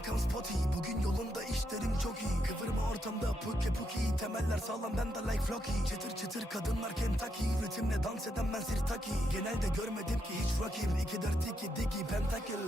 Bankam spotty. Bugün yolunda işlerim çok iyi. Kıvırma ortamda puki puki Temeller sağlam ben de like flocky. Çıtır çıtır kadınlar Kentucky. Ritimle dans eden ben sirtaki. Genelde görmedim ki hiç rakip 2 4 2 digi pentakill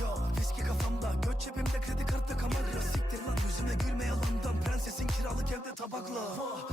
Yo viski kafamda Göt cebimde kredi kartı kamera Siktir lan yüzüme gülme yalandan. Prensesin kiralık evde tabakla. Vah,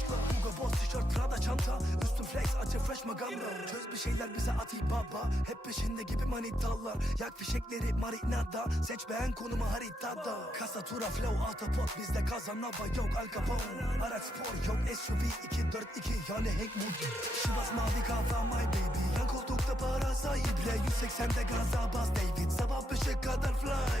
fresh maganda Çöz bir şeyler bize ati baba Hep peşinde gibi manitalar Yak fişekleri marinada. Seç beğen konumu haritada. Kasatura flow autopot Bizde kazanava yok Al Capone. Araç spor yok SUV 242 yani Hank Moody. Şivas mavi kafa my baby. Yan koltukta para sahibi 180'de gaza bas David. Sabah 5'e kadar fly.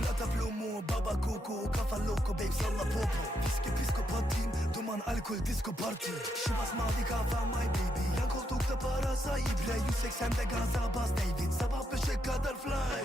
Plata plomo, baba koko Kafa loco babe salla popo. Viski psikopatiyim Duman alkol disco party. Şivas mavi kafa my 80'de Gaza Bas David. Sabah 5'e kadar fly.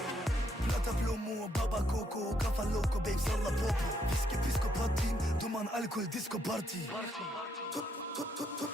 Plata plomu baba koku Kafa loku babe salla popo. Viski psikopatiyim Duman alkol disco party, party. Tut tut tut tut.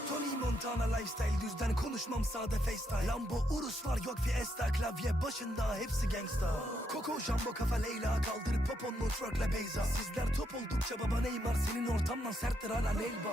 Montana lifestyle Düzden konuşmam sade FaceTime. Lambo Urus var yok Fiesta Klavye başında hepsi gangsta. Coco Jumbo kafa Leyla Kaldır poponlu truckla Beyza. Sizler top oldukça baba Neymar Senin ortamdan serttir hala Leyba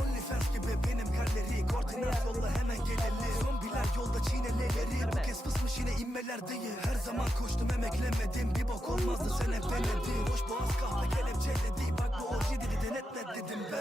OnlyFans gibi benim karleri Koordinat yolla hemen gelelim Zombiler yolda çiğneleri Bu kez fısmış yine inmeler değil. Her zaman koştum emeklemedim Bir bok olmazdı sen hep denedin. Boş boğaz kahve kelepçeledi Bak bu orji dedi denetme dedim be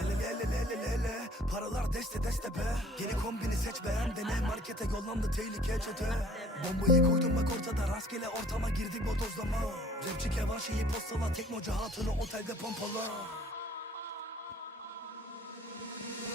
Hele hele hele hele hele Paralar deste deste be. Yeni kombini seç beğen dene Markete yollandı tehlike çete. Bombayı koydum bak ortada Rastgele ortama girdik bodozlama Rapçi kevan şeyi postala Teknocu hatunu otelde pompala.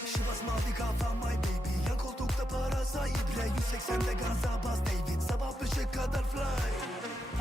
Şivas mavi kafa my baby. Yan koltukta para sahibi 180'de gaza bas David. Sabah 5'e kadar fly.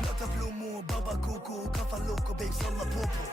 Plata plomo baba koko Kafa loco babe salla popo